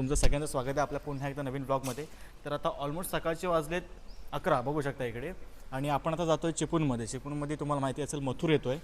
तुमचं सगळ्यांचं स्वागत आहे आपल्या पुन्हा एकदा नवीन ब्लॉगमध्ये तर आता ऑलमोस्ट सकाळचे वाजलेत अकरा बघू शकता इकडे. आणि आपण आता जातो आहे चिपूनमध्ये चिपूनमध्ये तुम्हाला माहिती असेल मथुर येतो आहे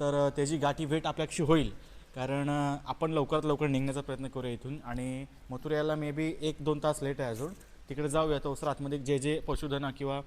तर त्याची गाठी भेट आपल्याशी होईल. कारण आपण लवकरात लवकर निघण्याचा प्रयत्न करूया इथून. आणि मथुर यायला मे बी एक दोन तास लेट आहे अजून. तिकडे जाऊया. तो आतमध्ये जे जे पशुधन किंवा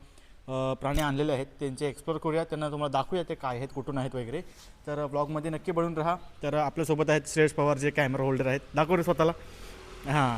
प्राणी आणलेले आहेत त्यांचे एक्सप्लोर करूया. त्यांना तुम्हाला दाखवूया ते काय आहेत कुठून आहेत वगैरे. तर ब्लॉगमध्ये नक्की बनून राहा. तर आपल्यासोबत आहेत श्रेयस पवार जे कॅमेरा होल्डर आहेत. दाखवू रे स्वतःला. हां.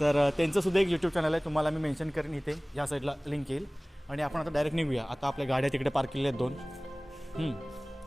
तर त्यांचं त्यांचंसुद्धा एक यूट्यूब चॅनल आहे. तुम्हाला मी मेन्शन करेन इथे या साईडला लिंक येईल. आणि आपण आता डायरेक्ट निघूया. आता आपल्या गाड्या तिकडे पार्क केलेल्या आहेत दोन.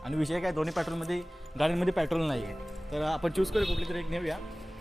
आणि विषय काय दोन्ही पेट्रोलमध्ये गाड्यांमध्ये पेट्रोल नाही आहे तर आपण चूज करू कुठली तरी एक नेऊया.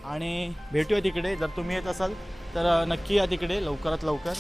आणि भेटूया तिकडे. जर तुम्ही येत असाल तर नक्की या तिकडे लवकरात लवकर.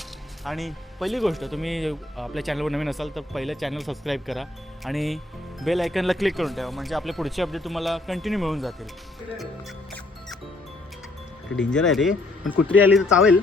आणि पहिली गोष्ट तुम्ही आपल्या चॅनलवर नवीन असाल तर पहिलं चॅनल सबस्क्राईब करा. आणि बेल आयकनला क्लिक करून ठेवा. म्हणजे आपले पुढचे अपडेट तुम्हाला कंटिन्यू मिळून जातील. डेंजर आहे रे. पण कुत्री आली तर चावेल.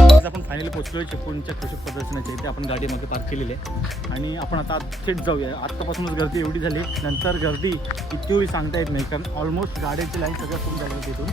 आज आपण फायनली पोहोचलो आहे चिपळूणच्या कृषी प्रदर्शनाच्या इथे. आपण गाडीमध्ये पार्क केलेली आहे. आणि आपण आता थेट जाऊया. आत्तापासूनच गर्दी एवढी झाली नंतर गर्दी इतकी सांगता येत नाही. कारण ऑलमोस्ट गाड्यांची लाईन सगळ्या फुल झाली तिथून.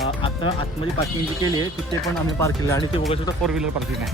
आता आतमध्ये पार्किंग जी केली आहे तिथे पण आम्ही पार्क केलं आणि ते बघू शकता फोर व्हीलर पार्किंग आहे.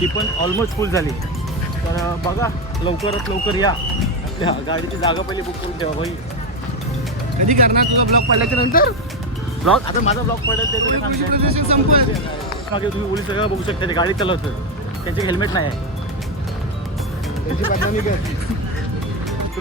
ती पण ऑलमोस्ट फुल झाली. तर बघा लवकरात लवकर या. आपल्या गाडीची जागा पहिली बुक करून ठेवा भाई. कधी करणार तुझा ब्लॉग पडल्याच्या नंतर ब्लॉग आता माझा ब्लॉग पडेल संपत मागे तुम्ही पोलीस सगळं बघू शकता ते गाडी चालवतं. त्यांचे हेल्मेट नाही आहे. त्याची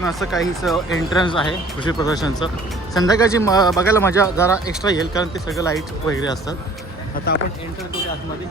असं काहीच एंट्रन्स आहे कृषी प्रदर्शनचं. संध्याकाळची म बघायला मजा जरा एक्स्ट्रा येईल कारण ते सगळं लाइट वगैरे असतात. आता आपण एंटर करूया आतमध्ये.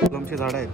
फुलांची झाडं आहेत.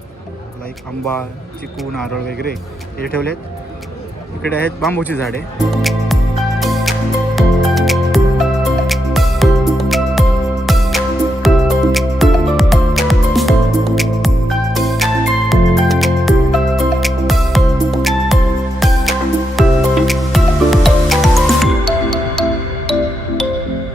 लाईक आंबा चिकू नारळ वगैरे हे ठेवले आहेत इकडे आहेत बांबूची झाडे.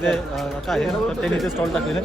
अ, काका आहे. तर त्यांनी ते स्टॉल टाकलेले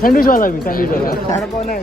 सँडविचवाला मी सँडविचवाला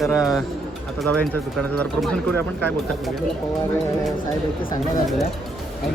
तर आता जाऊया यांच्या दुकानाचं जरा प्रमोशन करूया आपण काय बोलतात. पवार साहेब इथे सांगण्यात आलेलं आहे काय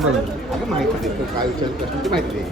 माहिती? अगं माहिती देतो काय विचार माहिती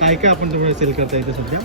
काय काय आपण तुम्हाला सेल करता इथे सध्या?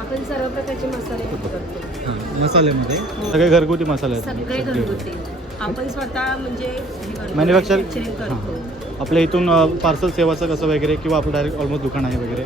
आपण सर्व प्रकारचे मसाले मसाल्यामध्ये. सगळे घरगुती मसाले सगळे आहेत घरगुती. आपण स्वतः म्हणजे करतो, मॅन्युफॅक्चर करतो. आपल्या इथून पार्सल सेवाचं कसं वगैरे किंवा आपलं डायरेक्ट ऑलमोस्ट दुकान आहे वगैरे?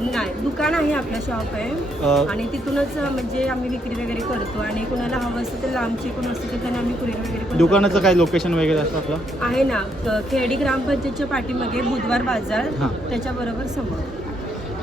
नाही दुकान आहे आपलं शॉप आहे. अ, आणि तिथूनच म्हणजे आम्ही विक्री वगैरे करतो. आणि कोणाला हवं असेल तर लांबचे कोण तर त्यांना आम्ही कुरिअर वगैरे पण दुकानाचं करतो. काय लोकेशन वगैरे असतं आपलं? आहे ना क- खेडी ग्रामपंचायतच्या पाठीमागे बुधवार बाजार. हां. त्याच्याबरोबर समोर.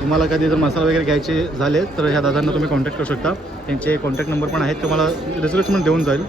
तुम्हाला कधी जर मसाला वगैरे घ्यायचे झाले तर ह्या दादांना तुम्ही कॉन्टॅक्ट करू शकता. त्यांचे कॉन्टॅक्ट नंबर पण आहेत तुम्हाला डिस्क्रिप्शन देऊन जाईल.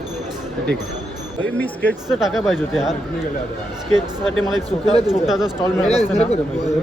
तर ठीक आहे. मी स्केचचं टाकायला पाहिजे होते यार. स्केचसाठी मला एक छोटा छोटासा स्टॉल मिळाला असता ना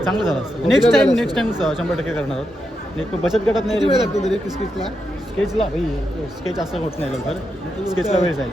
चांगलं झालं असतं. नेक्स्ट टाइम नेक्स्ट टाइम शंभर टक्के करणार आहोत. एक बचत गटात वेळ नाही लागतो तरी किसकिसला स्केचला? भाई स्केच असं होत नाही लवकर. स्केचला वेळ जाईल.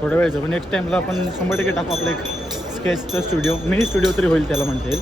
थोडा वेळ जाईल. नेक्स्ट टाइमला आपण शंभर टक्के टाकू आपलं एक स्केचचं स्टुडिओ मिनी स्टुडिओ तरी होईल त्याला म्हणता येईल.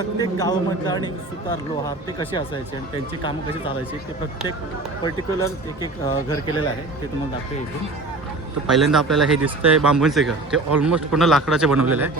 प्रत्येक गावामधलं आणि सुतार लोहार ते कसे असायचे आणि त्यांची कामं कशी चालायची ते प्रत्येक पर्टिक्युलर एक एक घर केलेलं आहे. ते तुम्हाला दाखवते इथून. तर पहिल्यांदा आपल्याला हे दिसतंय बांबूंचे घर ते ऑलमोस्ट पूर्ण लाकडाचे बनवलेलं आहे.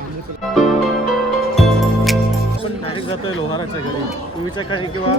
आपण डायरेक्ट जातोय लोहाराच्या घरी. पूर्वीच्या काही किंवा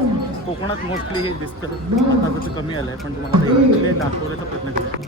कोकणात मोस्टली हे दिसतं. आता तसं कमी आलं आहे पण तुम्हाला ते इकडे दाखवण्याचा प्रयत्न करूया.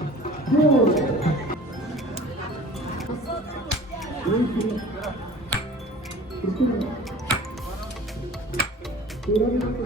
आपण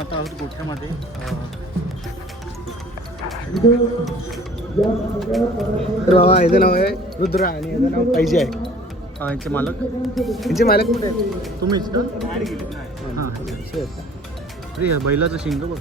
आता आहोत गोठ्यामध्ये. याचं नाव आहे रुद्रा आणि याचं नाव पाहिजे आहे. यांचे मालक. त्यांचे मालक कुठे आहेत? तुम्हीच का? हां. अरे बैलाचं शिंग बघ.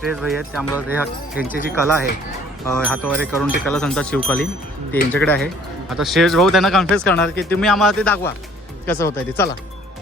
श्रेयस भाई आहेत त्यामुळं ते ह्या त्यांची जी कला आहे हातवारे करून ते कला सांगतात शिवकालीन ते यांच्याकडे आहे. आता श्रेयस भाऊ त्यांना कन्फ्युज करणार की तुम्ही आम्हाला ते दाखवा. कसं होत आहे ते. चला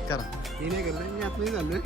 करा. हे नाही करत मी आतमध्ये चाललोय.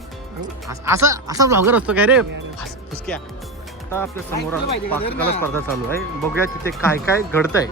अस- असा असा ब्लॉगर असतो काय रे? फस- फुसक्या आता आपल्यासमोर ऐकलं पाहिजे का पाककला जरा? स्पर्धा चालू आहे. बघूया तिथे काय काय घडतंय.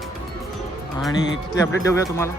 आणि तिथली अपडेट देऊया तुम्हाला.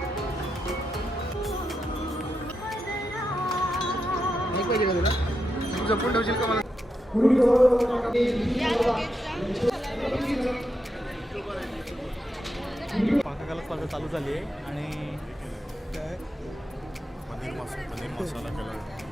एक पाहिजे का तुला? तू जपून ठेवशील का मला? पाककला स्पर्धा चालू झाली आहे आणि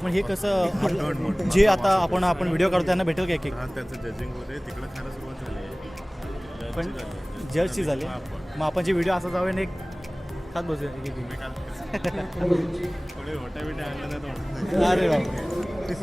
मग हे कसं जे आता आपण आपण व्हिडिओ काढतो त्यांना भेटेल का एक एक? त्याचं जजिंग वगैरे तिकडे खायला सुरुवात झाली आहे. पण जजची झाली मग आपण जे व्हिडिओ असा जाऊया एक खात बसूया. एक. थोडे अरे बापरे.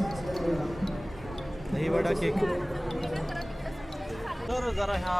दही वडा केक. तर जरा ह्या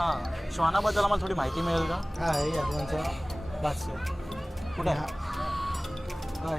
श्वानाबद्दल आम्हाला थोडी माहिती मिळेल का? हा आहे यादवांचा बादशाह कुठे? आहे काय?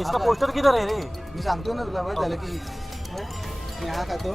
इसका पोस्टर किधर आहे रे? मी सांगतो ना तुला बरं झालं की मी हा खातो.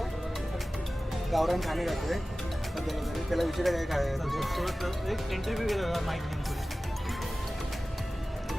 गावरान खाणे खातोय तर त्याला जरी- त्याला विचारा काय खाय एक इंटरव्ह्यू केला माहिती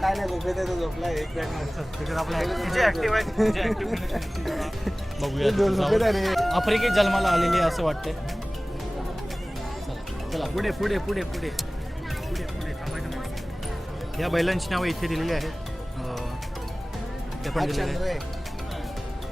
काय नाही झोपेत आहे तो झोपला एक आहे ऍक्टिव्ह बघूया दोन झोपेत. आहे रे. आफ्रिकेत जन्माला आलेली आहे असं वाटतंय. चला. पुढे पुढे पुढे पुढे. पुढे पुढे. या बैलांची नावं इथे दिलेली आहेत. अं, ते पण दिलेले आहेत. आहे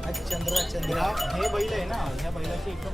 आज चंद्र चंद्र हे बैल आहे ना ह्या बैलाची एकदम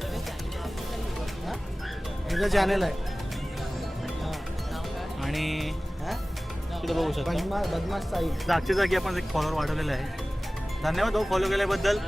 तुझं चॅनल आहे. आणि हा? बघू शकता. बदमाश बदमाश साई. जागच्या जागी आपण एक फॉलोअर वाढवलेला आहे. धन्यवाद भाऊ फॉलो केल्याबद्दल.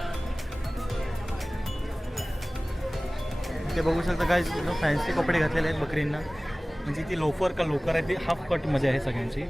ते बघू शकता काय फॅन्सी कपडे घातलेले आहेत बकरींना. म्हणजे ती लोफर का लोकर आहे ती हाफ कटमध्ये आहे सगळ्यांची.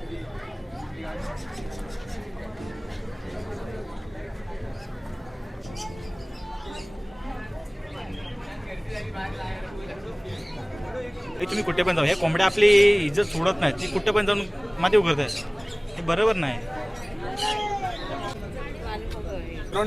तुम्ही कुठे पण जाऊ. हे कोंबड्या आपली इज्जत सोडत नाही ती कुठे पण जाऊन माती उघडत आहे हे बरोबर नाही.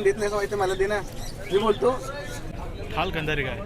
देत नाही माहिती मला दे ना. मी बोलतो ठाल कंदारी काय?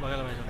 बघायला पाहिजे.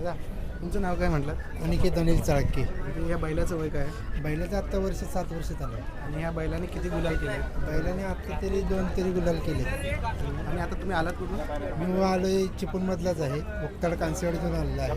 दादा तुमचं नाव काय म्हटलं? अनिकेत अनिल चाळके. म्हणजे या बैलाचं वय काय? आहे? बैलाचं आत्ता वर्ष सात वर्ष झालं आणि ह्या बैलाने किती गुलाल केले? बैलाने आत्ता तरी दोन तरी गुलाल केले. आणि आता तुम्ही आलात कुठून? मी आलोय चिपळूणमधलाच आहे. मुक्ताड कांसेवाडीतून आलेला आहे.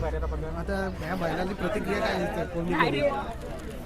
आता ह्या बैलाची प्रतिक्रिया काय आहे कोणी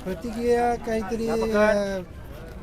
प्रतिक्रिया काहीतरी अं,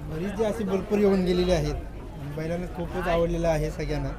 बरीच जी अशी भरपूर येऊन गेलेली आहेत. आणि बैलांना खूपच आवडलेलं आहे सगळ्यांना.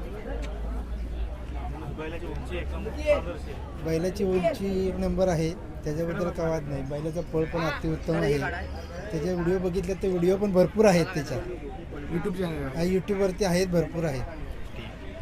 बैलाची उंची एक नंबर आहे. त्याच्याबद्दल काय वाद नाही. बैलाचा पळ पण अतिउत्तम आहे. त्याचे व्हिडिओ बघितले तर व्हिडिओ पण भरपूर आहेत त्याच्यात युट्यूब चॅनल हा यूट्यूबवरती आहेत भरपूर आहेत.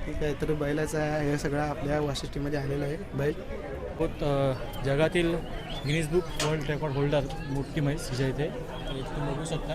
ठीक आहे तर बैलाचा हे सगळं आपल्या वाशिष्ठीमध्ये आलेलं आहे बैल. बहुत अ, जगातील Guinness book world record holder मोठी म्हैस हिच्या इथे. तुम्ही बघू शकता.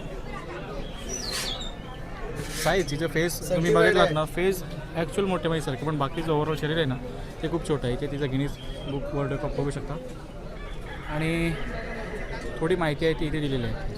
साईज तिचं फेस तुम्ही बघितलात ना फेस ॲक्च्युअल मोठे म्हैसारखे पण बाकीचं ओव्हरऑल शरीर आहे ना ते खूप छोटं आहे. ते तिचं गिनीज बुक वर्ल्ड रेकॉर्ड बघू शकता. आणि थोडी माहिती आहे ती इथे दिलेली आहे.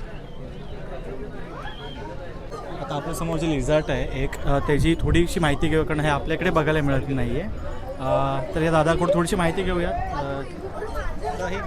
आता आपल्यासमोर जे लिझर्ट आहे. एक त्याची थोडीशी माहिती घेऊ कारण हे आपल्याकडे बघायला मिळत नाही आहे तर या दादाकडून थोडीशी माहिती घेऊया. हे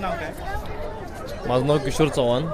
नाव काय? माझं नाव किशोर चव्हाण.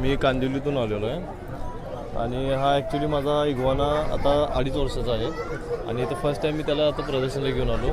मी कांदिवलीतून आलेलो आहे. आणि हा ॲक्च्युली माझा इगवाना आता अडीच वर्षाचा आहे. आणि इथं फर्स्ट टाईम मी त्याला आता प्रदर्शनाला घेऊन आलो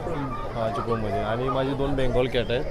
हा चिपळूणमध्ये. आणि माझी दोन बेंगॉल कॅट आहेत.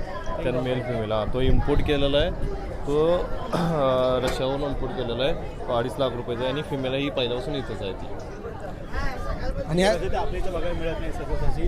त्यानं मेल फिमेल हा तो इम्पोर्ट केलेला आहे. तो रशियावरून इम्पोर्ट केलेला आहे. तो अडीच लाख रुपयाचा आहे. आणि फिमेल ही पहिल्यापासून इथंच आहे ती. आणि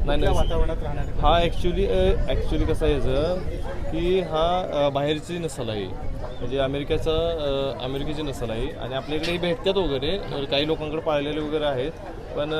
म्हणजे आपल्या हा ॲक्च्युली ॲक्च्युली कसं आहे याचं की हा बाहेरची नसल आहे. म्हणजे अमेरिकेचा अमेरिकेची नसल आहे. आणि आपल्याकडे ही भेटतात वगैरे काही लोकांकडे पाळलेले वगैरे आहेत. पण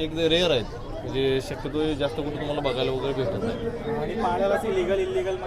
एक रेअर आहेत. म्हणजे शक्यतो जास्त कुठे तुम्हाला बघायला वगैरे भेटत नाही.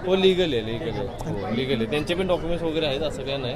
हो लिगल आहे लिगल आहे. हो लिगल आहे. त्यांचे पण डॉक्युमेंट्स वगैरे आहेत असं काही नाही.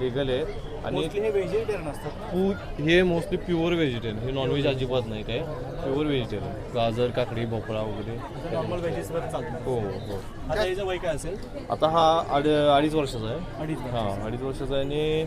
लिगल आहे. आणि मोस्टली हे व्हेजिटेरियन असतात ना. पू हे मोस्टली प्युअर व्हेजिटेरियन हे नॉनव्हेज अजिबात नाही काय. प्युअर व्हेजिटेरियन गाजर काकडी भोपळा वगैरे. नॉर्मल व्हेजेसवर चालतं. हो हो. आता याचं वय काय असेल? आता हा अड अडीच वर्षाचा आहे. अडीच हां अडीच वर्षाचा आहे आणि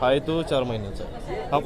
हा आहे तो चार महिन्याचा हा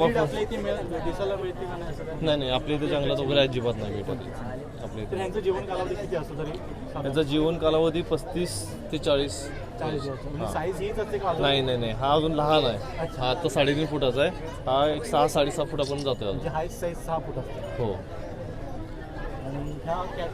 दिसायला मिळते काय? नाही नाही आपल्या इथे जंगलात वगैरे अजिबात नाही भेटत. आपल्या तर इथे यांचं जीवन कालावधी किती असतो तरी? त्यांचा जीवन कालावधी पस्तीस ते चाळीस. चाळीस वर्ष. म्हणजे. साईज हीच असते का अजून? नाही नाही नाही. हा अजून लहान आहे. हा आता साडेतीन फुटाचा आहे. हा एक सहा साडेसहा फुटापर्यंत जातोय अजून. म्हणजे हाईट साईज सहा फूट असते. हो. आणि ह्या कॅट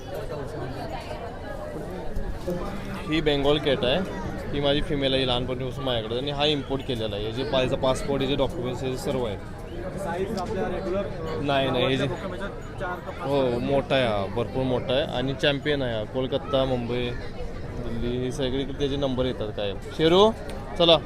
ही बेंगॉल कॅट आहे. ही माझी फिमेल आहे ही लहानपणीपासून माझ्याकडे. आणि हा इम्पोर्ट केलेला आहे. याचे पायचा पासपोर्ट याचे डॉक्युमेंट्स हे सर्व आपल्या रेग्युलर नाही नाही हे जे हो मोठा आहे हा भरपूर मोठा आहे. आणि चॅम्पियन आहे हा कोलकाता मुंबई दिल्ली ही सगळीकडे त्याचे नंबर येतात काय शेरू चला.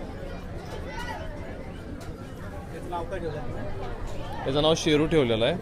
त्याचं नाव शेरू ठेवलेलं आहे.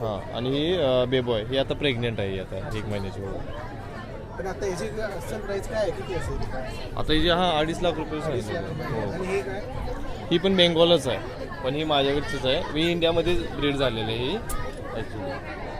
हां आणि ही बेबो आहे ही आता प्रेग्नेंट आहे ही आता एक महिन्याची हो पण आता याची असेल प्राईस काय आहे? किती असेल? आता हिची हा अडीच लाख रुपये हो. आणि हे काय? ही पण बेंगॉलच आहे. पण ही माझ्याकडचीच आहे. मी इंडियामध्येच ब्रीड झालेली आहे ही. ॲक्च्युली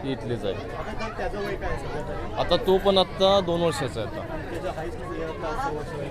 ही इथलीच आहे. आता तर त्याचं वय काय असेल तरी? आता तो पण आत्ता दोन वर्षाचा आहे आता. आणि त्याचं हाईट किती आहे? आता असं वर्ष वगैरे.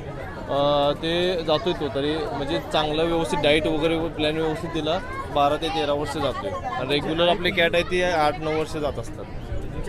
अं, ते जातोय तो तरी. म्हणजे चांगलं व्यवस्थित डाईट वगैरे प्लॅन व्यवस्थित दिला. बारा ते तेरा वर्ष जातोय. रेग्युलर आपली कॅट आहे ती आठ नऊ वर्ष जात असतात.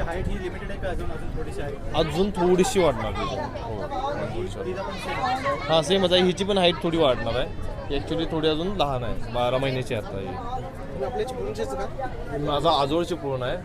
तुमची हाईट ही लिमिटेड आहे का अजून? अजून थोडीशी आहे अजून थोडीशी वाढणार तिची हो अजून थोडीशी वाढणार. तिचा पण सेम हां सेमच आहे हिची पण हाईट थोडी वाढणार आहे. ॲक्च्युली थोडी अजून लहान आहे. बारा महिन्याची आहे आता ही. तुम्ही आपल्या चिपळूणचेच का? माझा आजोळची पूर्ण आहे.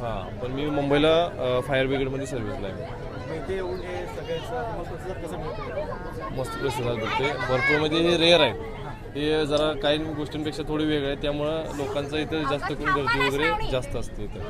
हां पण मी मुंबईला फायर ब्रिगेडमध्ये सर्व्हिसला आहे. मग इथे येऊन हे सगळ्याचं मग प्रतिसाद कसं मिळतो? मस्त प्रतिसाद भेटते. भरपूर म्हणजे हे रेअर आहे हे जरा काही गोष्टींपेक्षा थोडी वेगळं आहे. त्यामुळं लोकांचं इथं जास्त करून गर्दी वगैरे जास्त असते इथं.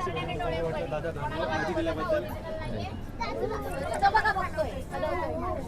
माहिती दिल्याबद्दल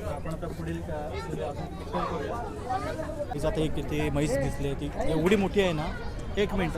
आपण आता पुढील का- पुढे अजून फोन करूया तिचं आता एक ते म्हैस दिसली ती. एवढी मोठी आहे ना. एक मिनिट.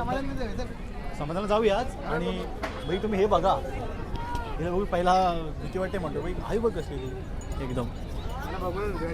समाधान जाऊयाच आणि भाई तुम्ही हे बघा. हे बघू पहिला भीती वाटते म्हणतो. भाई आई बघ कसली ती. एकदम.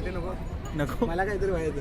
नको. नको. मला काहीतरी व्हायचं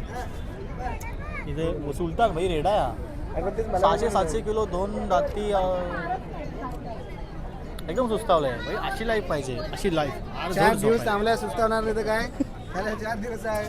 इथे सुलतान भाई रेडा सहाशे सातशे किलो दोन दाती अं, एकदम सुस्तावलंय भाई अशी लाईफ पाहिजे अशी लाईफ चार दिवस थांबल्या सुस्तावणार नाही तर काय त्याला चार दिवस आहे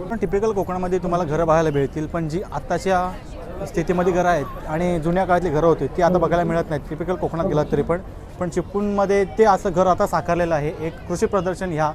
पण टिपिकल कोकणामध्ये तुम्हाला घरं पाहायला मिळतील पण जी आत्ताच्या स्थितीमध्ये घरं आहेत आणि जुन्या काळातली घरं होती ती आता बघायला मिळत नाहीत टिपिकल कोकणात गेलात तरी पण पण चिपळूणमध्ये ते असं घर आता साकारलेलं आहे एक कृषी प्रदर्शन ह्या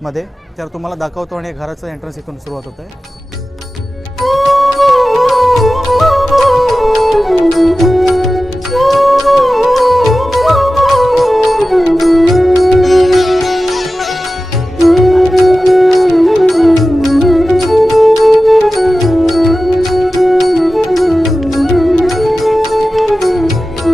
मध्ये तर तुम्हाला दाखवतो आणि घराचं एंट्रन्स इथून सुरुवात होतं आहे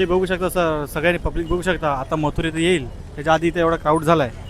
पब्लिक बघू शकता सर सगळ्यांनी पब्लिक बघू शकता आता मथुरेत येईल. त्याच्या आधी इथे एवढा क्राऊड झाला आहे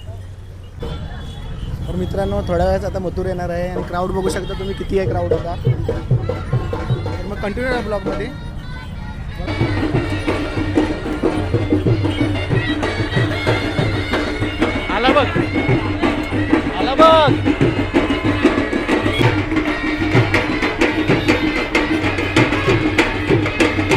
तर मित्रांनो थोड्या वेळात आता मथुर येणार आहे आणि क्राऊड बघू शकता तुम्ही किती आहे क्राऊड आता. तर मग कंटिन्यू आहे ब्लॉगमध्ये आला बघ. आला बघ.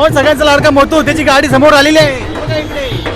हो, सगळ्यांचा लाडका मोठू त्याची गाडी समोर आलेली आहे.